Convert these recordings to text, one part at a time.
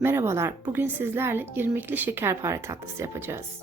Merhabalar, bugün sizlerle irmikli şekerpare tatlısı yapacağız.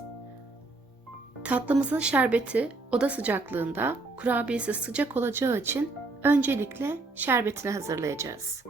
Tatlımızın şerbeti oda sıcaklığında, kurabiyesi sıcak olacağı için öncelikle şerbetini hazırlayacağız.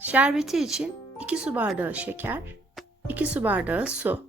Şerbeti için 2 su bardağı şeker, 2 su bardağı su.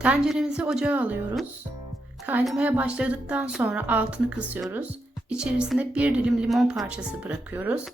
Tenceremizi ocağa alıyoruz. Kaynamaya başladıktan sonra altını kısıyoruz. İçerisine bir dilim limon parçası bırakıyoruz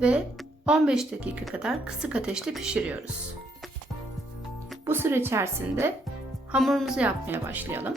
ve 15 dakika kadar kısık ateşte pişiriyoruz. Bu süre içerisinde hamurumuzu yapmaya başlayalım.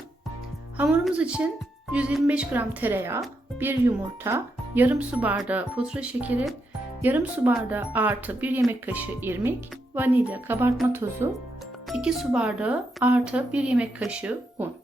Hamurumuz için 125 gram tereyağı, 1 yumurta, yarım su bardağı pudra şekeri, yarım su bardağı artı 1 yemek kaşığı irmik, vanilya, kabartma tozu, 2 su bardağı artı 1 yemek kaşığı un.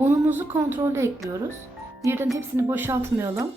Unumuzu kontrollü ekliyoruz. Birden hepsini boşaltmayalım.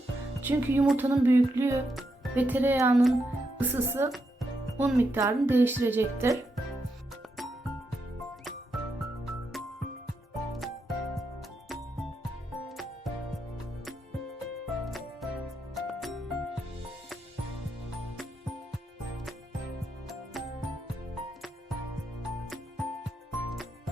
Çünkü yumurtanın büyüklüğü ve tereyağının ısısı un miktarını değiştirecektir.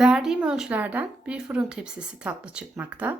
Verdiğim ölçülerden bir fırın tepsisi tatlı çıkmakta.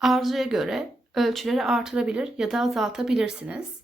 Arzuya göre ölçüleri artırabilir ya da azaltabilirsiniz.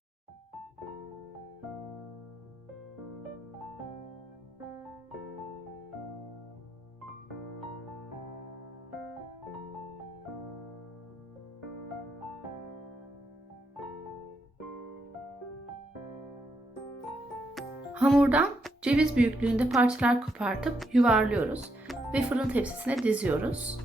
Hamurdan ceviz büyüklüğünde parçalar kopartıp yuvarlıyoruz ve fırın tepsisine diziyoruz.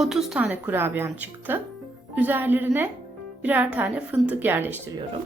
...30 tane kurabiyem çıktı. Üzerlerine birer tane fındık yerleştiriyorum.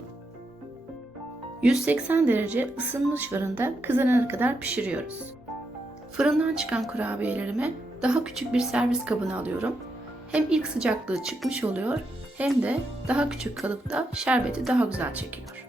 180 derece ısınmış fırında kızarana kadar pişiriyoruz. Fırından çıkan kurabiyelerimi daha küçük bir servis kabına alıyorum. Hem ilk sıcaklığı çıkmış oluyor hem de daha küçük kalıpta şerbeti daha güzel çekiyor.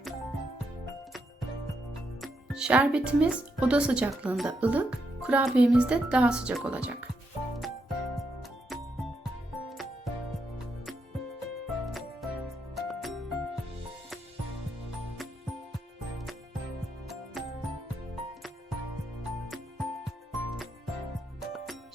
Şerbetimiz oda sıcaklığında ılık, kurabiyemiz de daha sıcak olacak.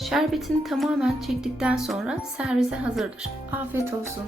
Şerbetini tamamen çektikten sonra servise hazırdır. Afiyet olsun.